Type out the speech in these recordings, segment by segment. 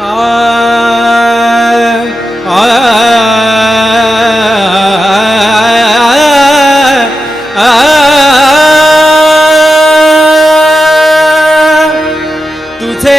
तुझे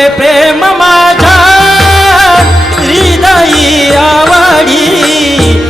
प्रेम माझ्या हृदयी आवडी.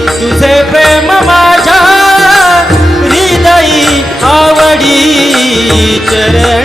तुझे प्रेम माझ्या हृदयी आवडी. चरण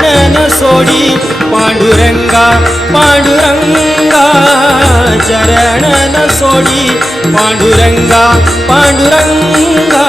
சோடி பாண்டுரங்கா பாண்டுரங்கா சரணன சோடி பாண்டுரங்கா பாண்டுரங்கா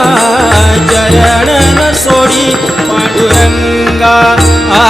சரணன சோடி பாண்டுரங்கா. ஆ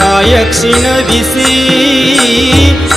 कायक्षीण विसि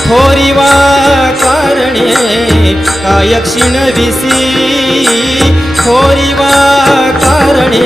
होरिवा कारणे कायक्षीण विसि होरिवा कारणे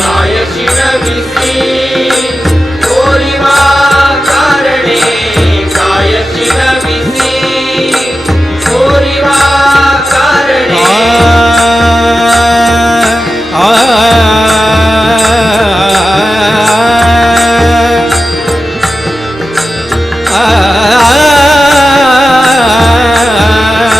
का यक्षीण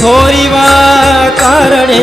થોરી વા કારણે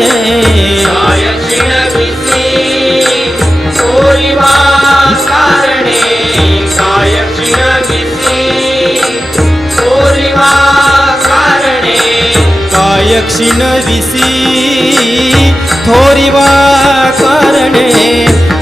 કાયક્ષિણ વિસી થોરી વા કારણે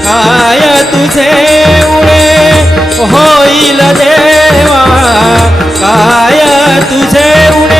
કાય તુજે ઉડે, હોઈલ દેવા. કાય તુજે ઉડે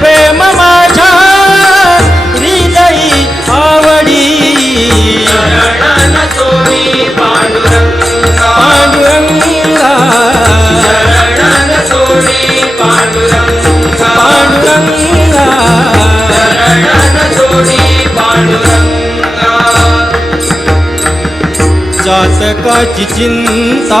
जातकाची चिंता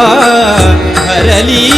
हरली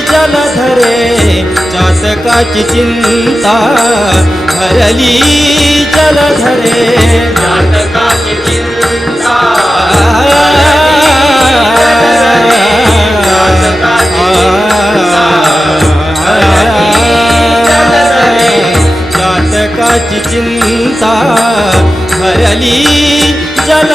जलधरे. जातकाची चिंता हरली जलधरे. जातकाची चिंता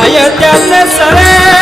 ಮಾಯ ಸರೇ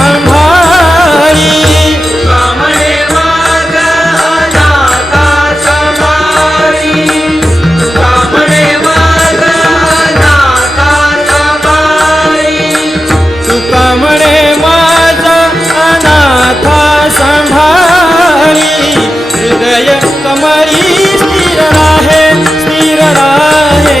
कमरी स्थिर राहे स्थिर राहे।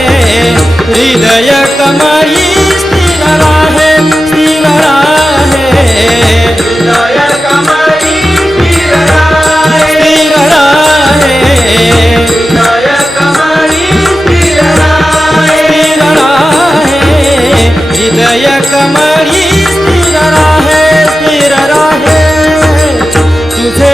हृदय कमरी